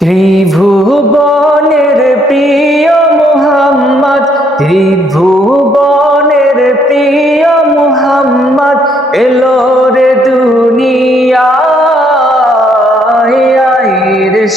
ত্রিভুবনের প্রিয় মোহাম্মদ, ত্রিভুবনের প্রিয় মোহাম্মদ, এলো রে দুনিয়া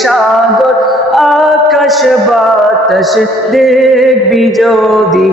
সাগর, আকাশ বাতাস দেখবি যদি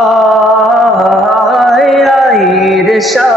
আয় রে সাগর।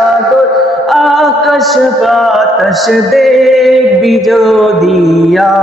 আকাশ বাতাস দেখবি যদিয়া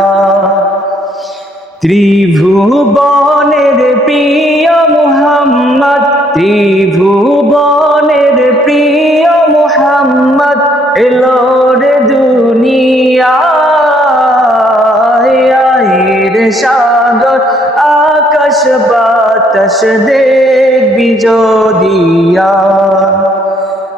ত্রিভুবনের প্রিয় মুহাম্মদ, ত্রিভুবনের প্রিয় মুহাম্মদ, এলো রে দুনিয়া রে সাগর, আকাশ বাতাস দেখবি যদিয়া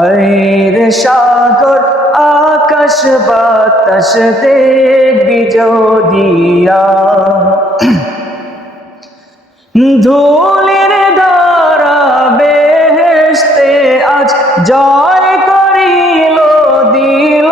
আয়ের সাগর, আকাশ, বাতাস দেখবি যদিয়া ধুলির দ্বারা বেহেশতে আজ জয় করিল, দিল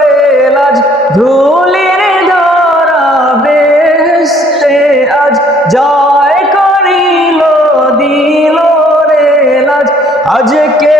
রে লাজ। ধুলির দ্বারা বেহেশতে আজ জয় করিল, দিল রে লাজ। আজকে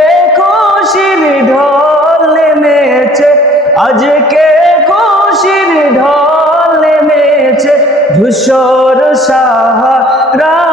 আজকে খুশির ঢল নেমেছে? ধূসর সাহারা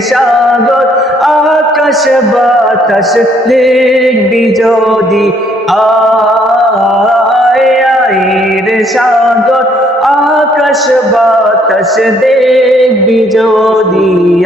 সাগর, আকাশ বাতাস দেখবি যদি? আয় রে সাগর, আকাশ বাতাস দেখবি যদি?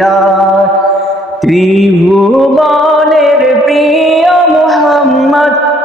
ত্রিভুবনের প্রিয় মোহাম্মদ